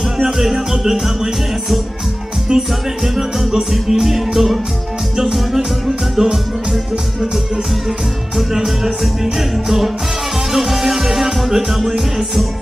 nosotros estamos en eso. Tú sabes que no tengo sentimiento. Yo solo estoy buscando Otra vez el sentimiento. No me amor, no estamos en eso.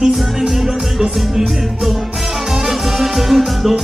Tú sabes que no tengo sentimiento. Yo solo estoy buscando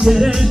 ¿Quieres?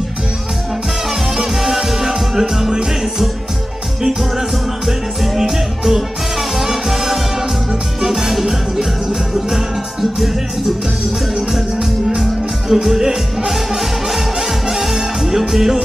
Quieres, yo quiero,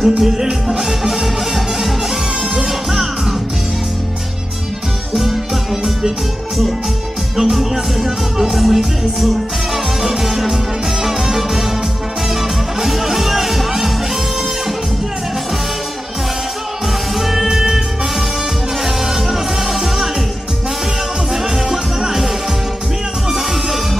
tú quieres, un bajo de no me haces amor, yo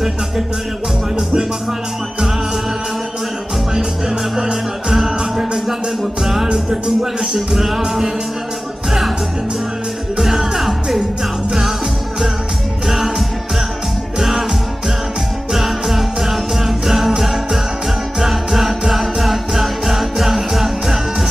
beso, que tú eres guapa, yo te eres. Pa' que vengas a demostrar que tú puedes entrar.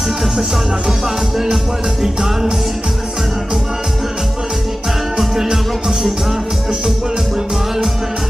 Si te pesa la ropa, te la puedes quitar. Si te pesa la ropa, te la puedes quitar. Porque la ropa suda, eso huele muy mal.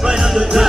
Right on the ground.